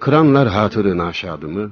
Kıranlar hatırı naşadımı,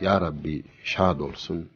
Ya Rabbi şad olsun.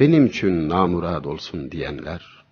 Benim için namurad olsun diyenler,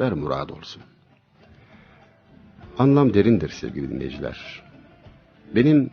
ver murad olsun. Anlam derindir sevgili dinleyiciler. Benim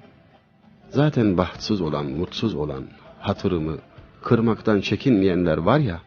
zaten bahtsız olan, mutsuz olan hatırımı kırmaktan çekinmeyenler var ya,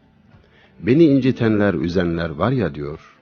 beni incitenler, üzenler var ya diyor.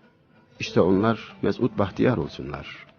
İşte onlar mesut bahtiyar olsunlar.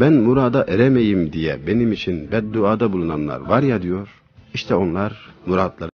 Ben murada eremeyim diye benim için bedduada bulunanlar var ya diyor. İşte onlar muratları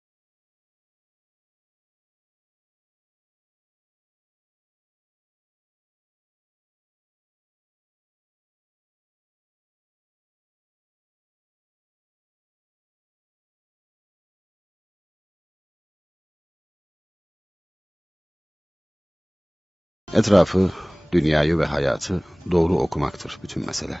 Etrafı, dünyayı ve hayatı doğru okumaktır bütün mesele.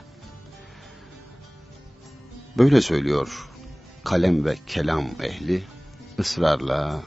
Böyle söylüyor kalem ve kelam ehli ısrarla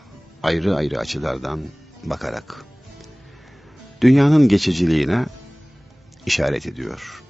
ayrı ayrı açılardan bakarak. Dünyanın geçiciliğine işaret ediyor.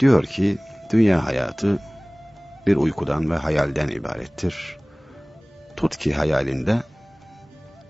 Diyor ki dünya hayatı bir uykudan ve hayalden ibarettir. Tut ki hayalinde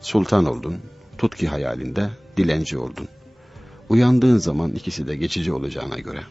sultan oldun, tut ki hayalinde dilenci oldun. Uyandığın zaman ikisi de geçici olacağına göre.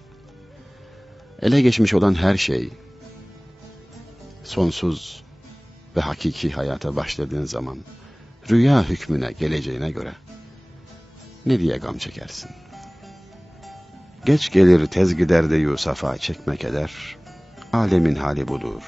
Ele geçmiş olan her şey, sonsuz ve hakiki hayata başladığın zaman, rüya hükmüne geleceğine göre, ne diye gam çekersin? Geç gelir tez gider de Yusuf'a çekmek eder, alemin hali budur,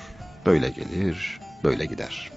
böyle gelir, böyle gider.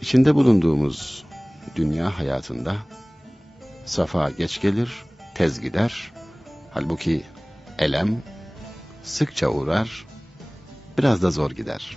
İçinde bulunduğumuz dünya hayatında, safa geç gelir, tez gider. Halbuki elem sıkça uğrar, biraz da zor gider.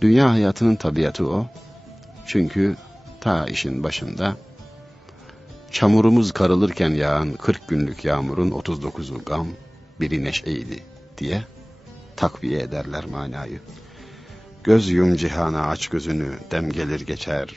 Dünya hayatının tabiatı o. Çünkü ta işin başında çamurumuz karılırken yağan 40 günlük yağmurun 39'u gam, biri neşeydi diye takviye ederler manayı. Göz yum cihana aç gözünü, dem gelir geçer,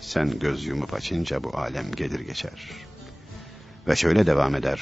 sen göz yumup açınca bu alem gelir geçer. Ve şöyle devam eder.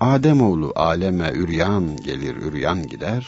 Ademoğlu aleme üryan gelir üryan gider.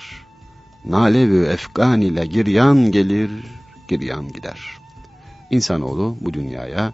Nalevi efgan ile giryan gelir giryan gider. İnsanoğlu bu dünyaya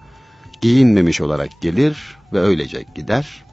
giyinmemiş olarak gelir ve öylece gider.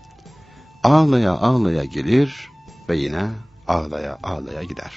Ağlaya ağlaya gelir ve yine ağlaya ağlaya gider.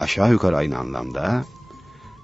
Aşağı yukarı aynı anlamda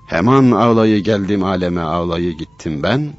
Hemen ağlayı geldim aleme ağlayı gittim ben.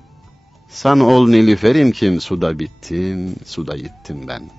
San ol nilüferim kim suda bittim, suda gittim ben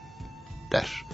der.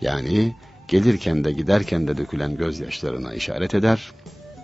Yani gelirken de giderken de dökülen gözyaşlarına işaret eder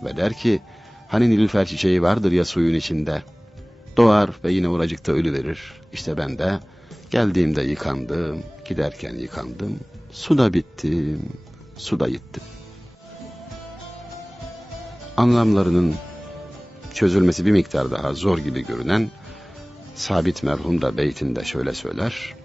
ve der ki hani nilüfer çiçeği vardır ya suyun içinde doğar ve yine oracıkta ölü verir. İşte ben de geldiğimde yıkandım, giderken yıkandım, suda bittim, suda gittim anlamlarının çözülmesi bir miktar daha zor gibi görünen Sabit merhum da beytinde şöyle söyler.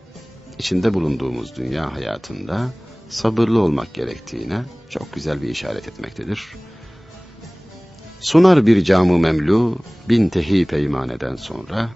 İçinde bulunduğumuz dünya hayatında sabırlı olmak gerektiğine çok güzel bir işaret etmektedir. Sunar bir camı memlu bin tehi peymaneden sonra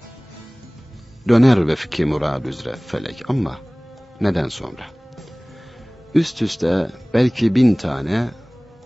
döner vefki murad üzere felek ama neden sonra? Üst üste belki bin tane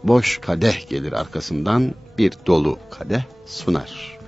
boş kadeh gelir arkasından bir dolu kadeh sunar.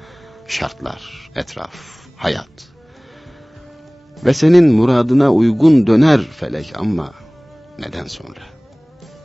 Şartlar, etraf, hayat. Ve senin muradına uygun döner felek ama neden sonra?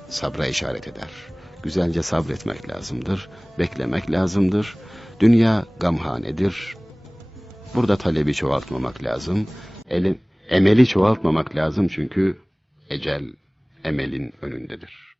Sabra işaret eder. Güzelce sabretmek lazımdır, beklemek lazımdır. Dünya gamhanedir. Burada talebi çoğaltmamak lazım. Eli, emeli çoğaltmamak lazım çünkü ecel emelin önündedir.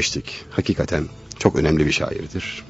Etmiştik. Hakikaten çok önemli bir şairdir.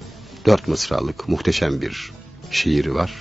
Dört mısralık muhteşem bir şiiri var.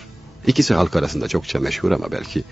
İkisi halk arasında çokça meşhur ama belki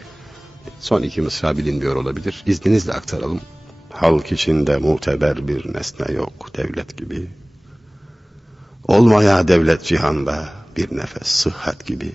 son iki mısra bilinmiyor olabilir. İzninizle aktaralım. Halk içinde muteber bir nesne yok devlet gibi. Olmaya devlet cihanda bir nefes sıhhat gibi.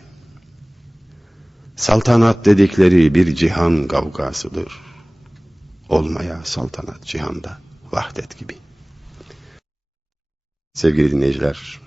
Saltanat dedikleri bir cihan kavgasıdır. Olmaya saltanat cihanda vahdet gibi. Sevgili dinleyiciler,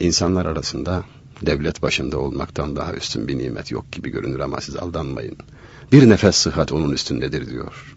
insanlar arasında devlet başında olmaktan daha üstün bir nimet yok gibi görünür ama siz aldanmayın. Bir nefes sıhhat onun üstündedir diyor.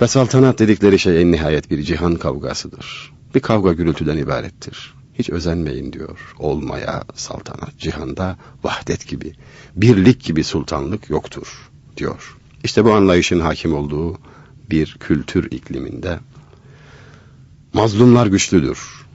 Ve saltanat dedikleri şey en nihayet bir cihan kavgasıdır. Bir kavga gürültüden ibarettir. Hiç özenmeyin diyor. Olmaya saltanat cihanda vahdet gibi, birlik gibi sultanlık yoktur diyor. İşte bu anlayışın hakim olduğu bir kültür ikliminde mazlumlar güçlüdür.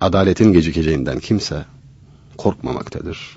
Adaletin gecikeceğinden kimse korkmamaktadır.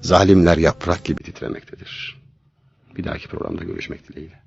Zalimler yaprak gibi titremektedir. Bir dahaki programda görüşmek dileğiyle.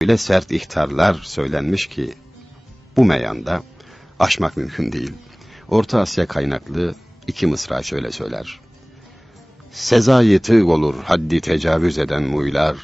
Öyle sert ihtarlar söylenmiş ki bu meyanda aşmak mümkün değil. Orta Asya kaynaklı iki mısra şöyle söyler. Sezayı tığ olur haddi tecavüz eden muylar,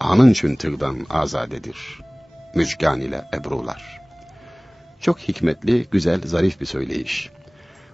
anın çün tığdan azadedir, müjgan ile ebrular. Çok hikmetli, güzel, zarif bir söyleyiş.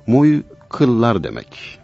Muy, kıllar demek.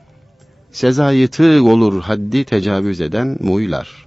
Sezayı tığ olur haddi tecavüz eden muylar.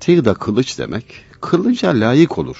Tığ da kılıç demek, kılıca layık olur.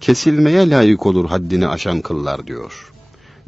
Kesilmeye layık olur haddini aşan kıllar diyor.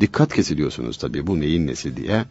Dikkat kesiliyorsunuz tabii bu neyin nesi diye.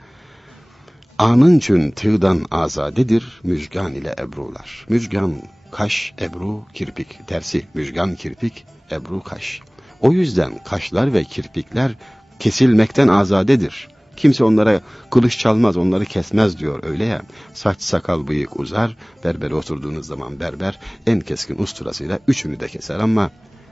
Anın çün tığdan azadedir müjgan ile ebrular. Müjgan, kaş, ebru, kirpik. Tersi müjgan, kirpik, ebru, kaş. O yüzden kaşlar ve kirpikler kesilmekten azadedir. Kimse onlara kılıç çalmaz, onları kesmez diyor öyle ya. Saç, sakal, bıyık uzar. Berbere oturduğunuz zaman berber en keskin usturasıyla üçünü de keser ama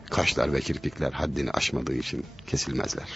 kaşlar ve kirpikler haddini aşmadığı için kesilmezler.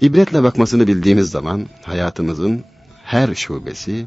İbretle bakmasını bildiğimiz zaman hayatımızın her şubesi,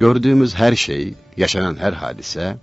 gördüğümüz her şey, yaşanan her hadise,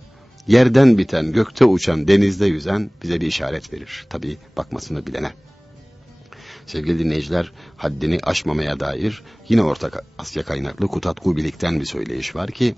yerden biten, gökte uçan, denizde yüzen bize bir işaret verir. Tabii bakmasını bilene. Sevgili dinleyiciler, haddini aşmamaya dair yine Orta Asya kaynaklı Kutat Kubilik'ten bir söyleyiş var ki,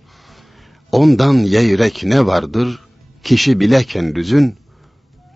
Ondan yeyrek ne vardır, kişi bile kendüzün,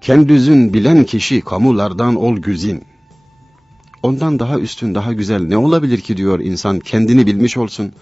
kendüzün bilen kişi kamulardan ol güzin. Ondan daha üstün, daha güzel ne olabilir ki diyor insan kendini bilmiş olsun.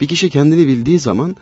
Bir kişi kendini bildiği zaman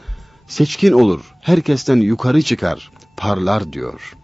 seçkin olur, herkesten yukarı çıkar, parlar diyor.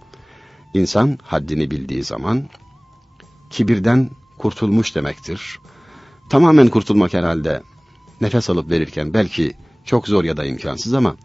İnsan haddini bildiği zaman kibirden kurtulmuş demektir. Tamamen kurtulmak herhalde nefes alıp verirken belki çok zor ya da imkansız ama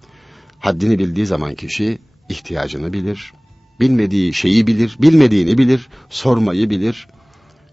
haddini bildiği zaman kişi ihtiyacını bilir, bilmediği şeyi bilir, bilmediğini bilir, sormayı bilir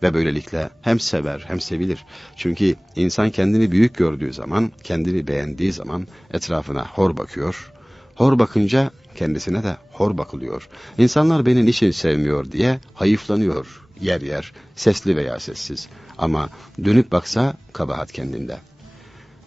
ve böylelikle hem sever hem sevilir. Çünkü insan kendini büyük gördüğü zaman, kendini beğendiği zaman etrafına hor bakıyor. Hor bakınca kendisine de hor bakılıyor. İnsanlar beni niçin sevmiyor diye hayıflanıyor yer yer, sesli veya sessiz. Ama dönüp baksa kabahat kendinde.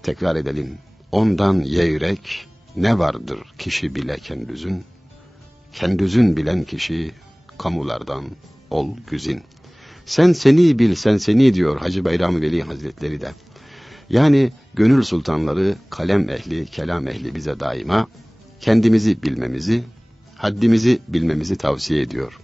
Tekrar edelim. Ondan yeyrek ne vardır kişi bile kendüzün? Kendüzün bilen kişi kamulardan ol güzin. Sen seni bil sen seni diyor Hacı Bayram Veli Hazretleri de. Yani gönül sultanları, kalem ehli, kelam ehli bize daima kendimizi bilmemizi, haddimizi bilmemizi tavsiye ediyor.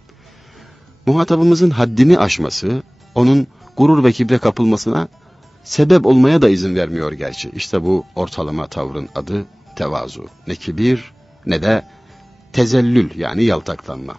Muhatabımızın haddini aşması, onun gurur ve kibre kapılmasına sebep olmaya da izin vermiyor gerçi. İşte bu ortalama tavrın adı tevazu. Ne kibir ne de tezellül yani yaltaklanma.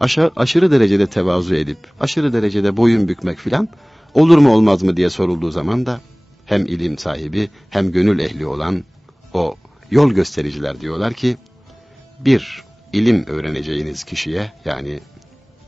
Aşağı, aşırı derecede tevazu edip aşırı derecede boyun bükmek filan olur mu olmaz mı diye sorulduğu zaman da hem ilim sahibi hem gönül ehli olan o yol göstericiler diyorlar ki bir ilim öğreneceğiniz kişiye yani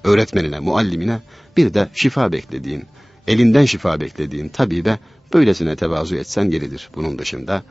öğretmenine, muallimine bir de şifa beklediğin, elinden şifa beklediğin tabibe böylesine tevazu etsen yeridir. Bunun dışında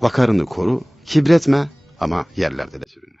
vakarını koru, kibretme ama yerlerde de sürünme.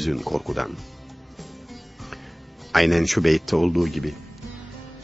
Yüzün korkudan. Aynen şu beytte olduğu gibi.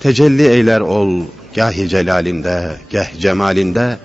Tecelli eyler ol, gahi celalinde, geh cemalinde,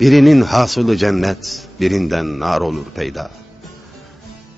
birinin hasılı cennet, birinden nar olur peyda.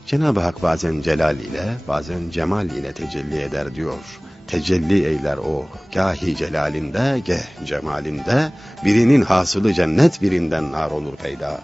Cenab-ı Hak bazen celal ile, bazen cemal ile tecelli eder diyor. Tecelli eyler o, gahi celalinde, geh cemalinde, birinin hasılı cennet, birinden nar olur peyda.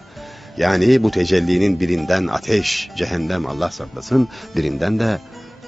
Yani bu tecellinin birinden ateş, cehennem Allah saklasın, birinden de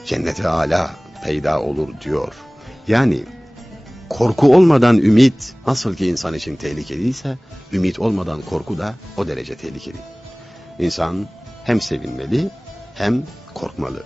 cennete ala peyda olur diyor. Yani korku olmadan ümit nasıl ki insan için tehlikeliyse, ümit olmadan korku da o derece tehlikeli. İnsan hem sevinmeli hem korkmalı.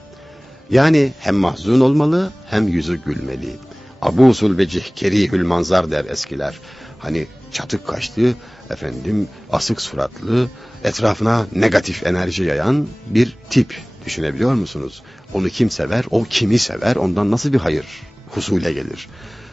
Yani hem mahzun olmalı hem yüzü gülmeli. Abusul vecih kerihül manzar der eskiler. Hani çatık kaşlı, efendim asık suratlı, etrafına negatif enerji yayan bir tip düşünebiliyor musunuz? Onu kim sever, o kimi sever, ondan nasıl bir hayır husule gelir?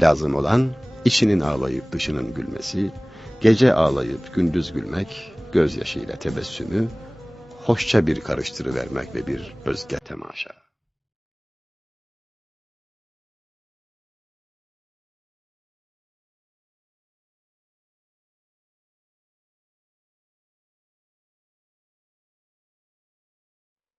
Lazım olan içinin ağlayıp dışının gülmesi, gece ağlayıp gündüz gülmek, gözyaşıyla tebessümü, hoşça bir karıştırıvermek ve bir özge temaşa.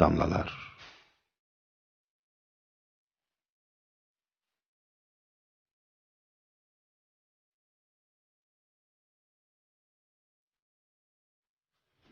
Damlalar.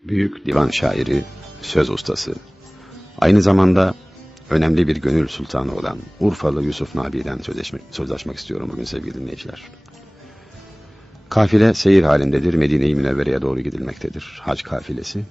Büyük divan şairi, söz ustası. Aynı zamanda önemli bir gönül sultanı olan Urfalı Yusuf Nabi'den sözleşmek, sözleşmek istiyorum bugün sevgili dinleyiciler. Kafile seyir halindedir, Medine-i Münevvere'ye doğru gidilmektedir. Hac kafilesi.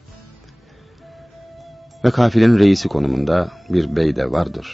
Ve kafilenin reisi konumunda bir bey de vardır.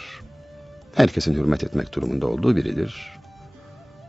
Herkesin hürmet etmek durumunda olduğu biridir.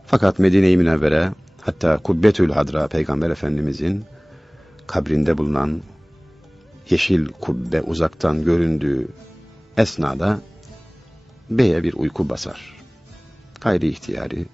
Fakat Medine-i Münevvere, hatta Kubbetül Hadra Peygamber Efendimizin kabrinde bulunan yeşil kubbe uzaktan göründüğü esnada beye bir uyku basar. Gayri ihtiyari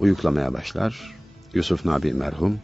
uyuklamaya başlar. Yusuf Nabi merhum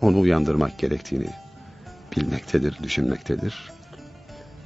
onu uyandırmak gerektiğini bilmektedir, düşünmektedir.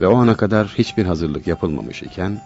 Ve o ana kadar hiçbir hazırlık yapılmamış iken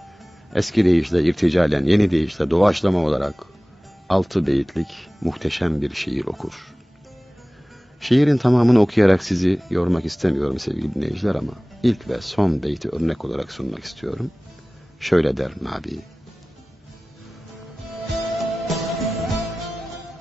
eski deyişle irticalen yeni deyişle doğaçlama olarak altı beyitlik muhteşem bir şiir okur. Şiirin tamamını okuyarak sizi yormak istemiyorum sevgili dinleyiciler ama ilk ve son beyti örnek olarak sunmak istiyorum. Şöyle der Nabi.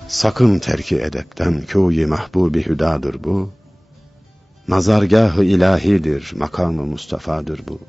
Sakın terki edepten kûyi mahbubi hüdadır bu. Nazargahı ilahidir, makamı Mustafa'dır bu.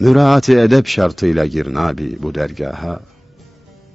Müraati edep şartıyla gir Nabi bu dergaha.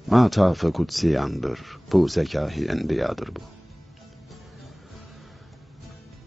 Matafı kutsiyandır, bu zekahi enbiyadır bu.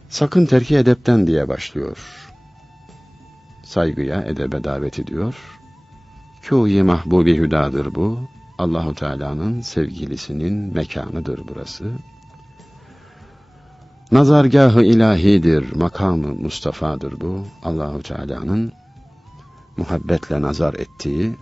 Sakın terki edepten diye başlıyor. Saygıya, edebe davet ediyor. Kûyi mahbubi hüdadır bu. Allahu Teala'nın sevgilisinin mekanıdır burası. Nazargahı ilahidir, makamı Mustafa'dır bu. Allahu Teala'nın muhabbetle nazar ettiği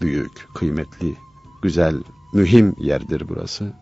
büyük, kıymetli, güzel, mühim yerdir burası.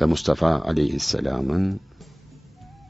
Ve Mustafa Aleyhisselam'ın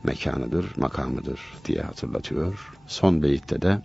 mekanıdır, makamıdır diye hatırlatıyor. Son beyitte de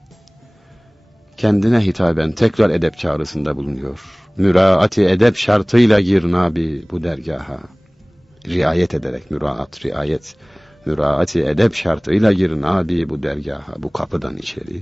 kendine hitaben tekrar edep çağrısında bulunuyor. Müraati edep şartıyla gir nabi bu dergaha. Riayet ederek, müraat, riayet, müraati edep şartıyla gir nabi bu dergaha, bu kapıdan içeri.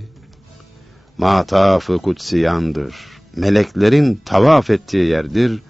Mataf-ı kutsiyandır, meleklerin tavaf ettiği yerdir,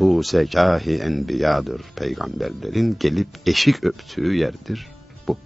bu sekahi enbiyadır, peygamberlerin gelip eşik öptüğü yerdir bu.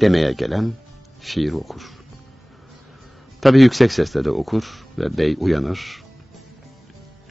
Demeye gelen şiir okur. Tabi yüksek sesle de okur ve bey uyanır.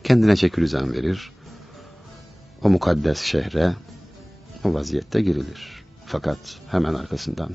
Kendine çekülüzen verir. O mukaddes şehre o vaziyette girilir. Fakat hemen arkasından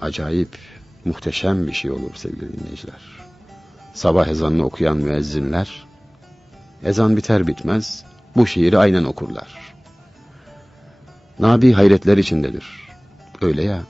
acayip, muhteşem bir şey olur sevgili dinleyiciler. Sabah ezanını okuyan müezzinler, ezan biter bitmez bu şiiri aynen okurlar. Nabi hayretler içindedir. Öyle ya,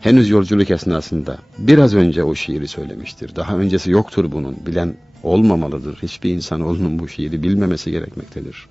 henüz yolculuk esnasında biraz önce o şiiri söylemiştir. Daha öncesi yoktur bunun, bilen olmamalıdır. Hiçbir insan olunun bu şiiri bilmemesi gerekmektedir.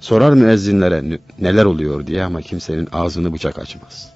Sorar müezzinlere neler oluyor diye ama kimsenin ağzını bıçak açmaz.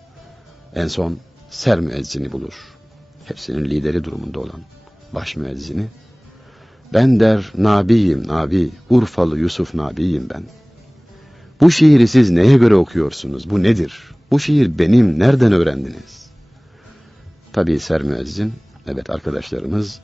En son ser müezzini bulur. Hepsinin lideri durumunda olan baş müezzini. Ben der Nabiyim Nabi, Urfalı Yusuf Nabiyim ben. Bu şiiri siz neye göre okuyorsunuz? Bu nedir? Bu şiir benim, nereden öğrendiniz? Tabii ser müezzin, evet arkadaşlarımız,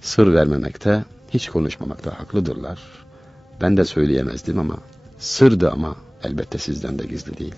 sır vermemekte, hiç konuşmamakta haklıdırlar. Ben de söyleyemezdim ama sırdı ama elbette sizden de gizli değil.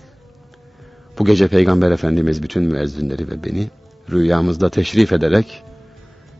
Bu gece Peygamber Efendimiz bütün müezzinleri ve beni rüyamızda teşrif ederek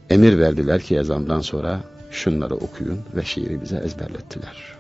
emir verdiler ki ezandan sonra şunları okuyun ve şiiri bize ezberlettiler.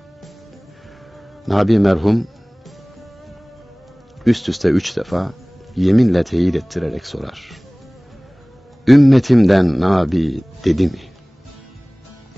Nabi merhum üst üste üç defa yeminle teyit ettirerek sorar. Ümmetimden Nabi dedi mi?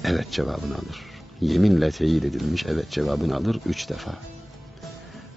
Evet cevabını alır. Yeminle teyit edilmiş evet cevabını alır üç defa.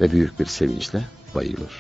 Ve büyük bir sevinçle bayılır.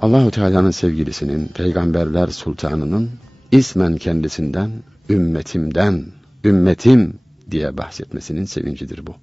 Allahu Teala'nın sevgilisinin, peygamberler sultanının ismen kendisinden, ümmetimden, ümmetim diye bahsetmesinin sevincidir bu.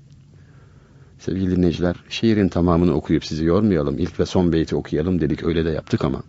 Sevgili dinleyiciler, şiirin tamamını okuyup sizi yormayalım. İlk ve son beyti okuyalım dedik, öyle de yaptık ama.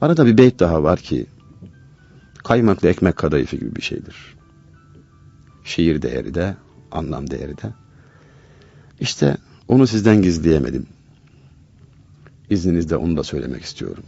Arada bir beyt daha var ki, kaymaklı ekmek kadayıfı gibi bir şeydir. Şiir değeri de, anlam değeri de. İşte onu sizden gizleyemedim. İzninizle onu da söylemek istiyorum.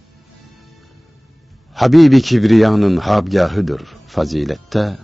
Habibi Kibriya'nın habgahıdır fazilette,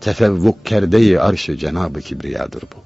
tefevvuk kerdeyi arşı Cenab-ı Kibriya'dır bu.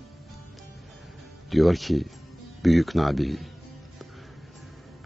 Diyor ki büyük Nabi,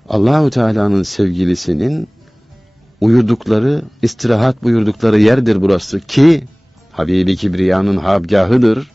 Allahu Teala'nın sevgilisinin uyudukları, istirahat buyurdukları yerdir burası ki Habibi Kibriya'nın habgahıdır.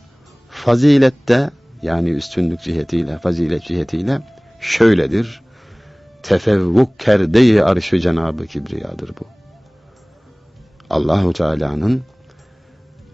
Fazilette yani üstünlük cihetiyle, fazilet cihetiyle şöyledir. Tefevvuk kerdeyi arşı Cenabı Kibriya'dır bu. Allahu Teala'nın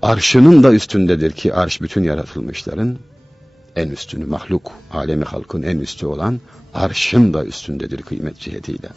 arşının da üstündedir ki arş bütün yaratılmışların en üstünü mahluk, alemi halkın en üstü olan arşın da üstündedir kıymet cihetiyle.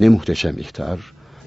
Ne muhteşem ihtar,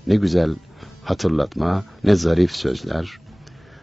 ne güzel hatırlatma, ne zarif sözler.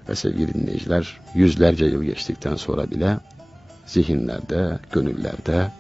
Ve sevgili dinleyiciler, yüzlerce yıl geçtikten sonra bile zihinlerde, gönüllerde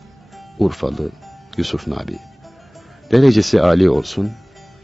Urfalı Yusuf Nabi. Derecesi âli olsun,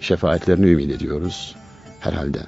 şefaatlerini ümit ediyoruz. Herhalde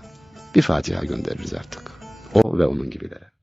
bir Fatiha göndeririz artık. O ve onun gibilere.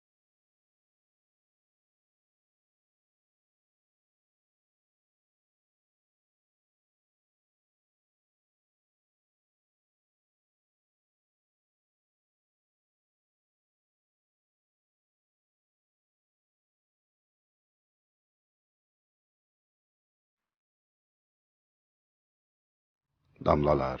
Damlalar.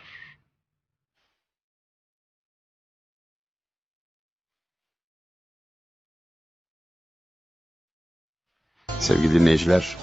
Sevgili dinleyiciler,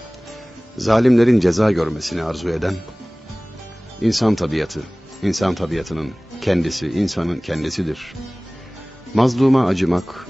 zalimlerin ceza görmesini arzu eden, insan tabiatı, insan tabiatının kendisi, insanın kendisidir. Mazluma acımak,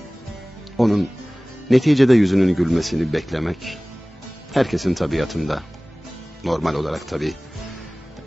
onun neticede yüzünün gülmesini beklemek, herkesin tabiatında, normal olarak tabii,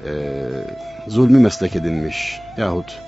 e, zulmü meslek edinmiş yahut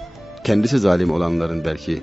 kendisi zalim olanların belki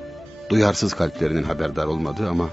duyarsız kalplerinin haberdar olmadığı ama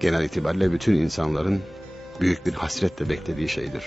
genel itibariyle bütün insanların büyük bir hasretle beklediği şeydir.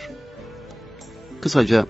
Kısaca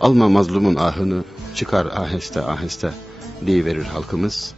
alma mazlumun ahını çıkar aheste aheste verir halkımız.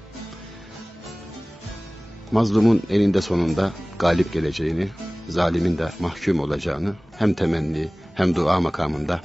Mazlumun eninde sonunda galip geleceğini, zalimin de mahkum olacağını hem temenni hem dua makamında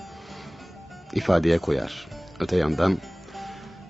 ifadeye koyar. Öte yandan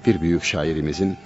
bir büyük şairimizin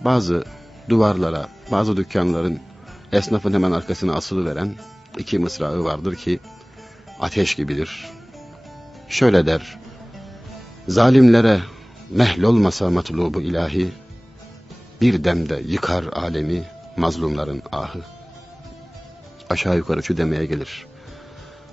bazı duvarlara, bazı dükkanların esnafın hemen arkasına asılı veren iki mısrağı vardır ki ateş gibidir. Şöyle der, zalimlere mehlolmasa matlubu ilahi, bir demde yıkar alemi mazlumların ahı. Aşağı yukarı şu demeye gelir.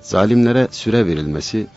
Zalimlere süre verilmesi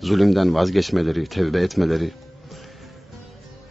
zulümden vazgeçmeleri, tevbe etmeleri,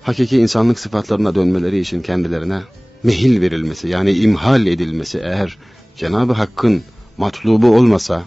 hakiki insanlık sıfatlarına dönmeleri için kendilerine mehil verilmesi yani imhal edilmesi eğer Cenab-ı Hakk'ın matlubu olmasa,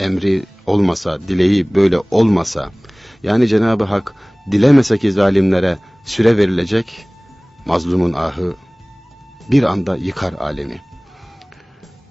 emri olmasa, dileği böyle olmasa, yani Cenab-ı Hak dilemese ki zalimlere süre verilecek, mazlumun ahı bir anda yıkar alemi.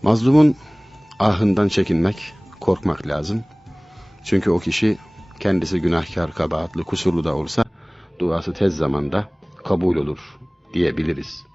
Mazlumun ahından çekinmek, korkmak lazım. Çünkü o kişi kendisi günahkar, kabahatli, kusurlu da olsa duası tez zamanda kabul olur diyebiliriz.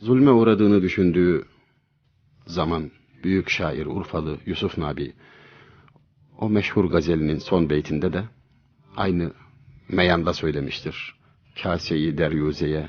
Zulme uğradığını düşündüğü zaman büyük şair Urfalı Yusuf Nabi o meşhur gazelinin son beytinde de aynı meyanda söylemiştir. Kaseyi deryuzeye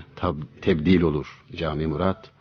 tebdil olur cami murat.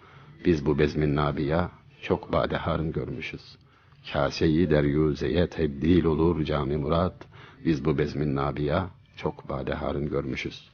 Biz bu bezmin nabiya çok badeharın görmüşüz. Kaseyi deryuzeye tebdil olur cami murat. Biz bu bezmin nabiya çok badeharın görmüşüz.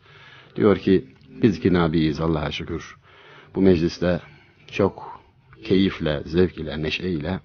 Diyor ki biz ki nabiyiz Allah'a şükür. Bu mecliste çok keyifle, zevk ile, neşe ile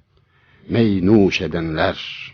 mey nuş edenler,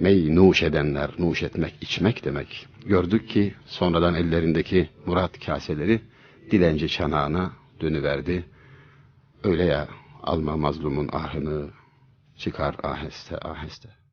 mey nuş edenler, nuş etmek, içmek demek. Gördük ki sonradan ellerindeki murat kaseleri dilenci çanağına dönüverdi. Öyle ya alma mazlumun ahını çıkar aheste aheste.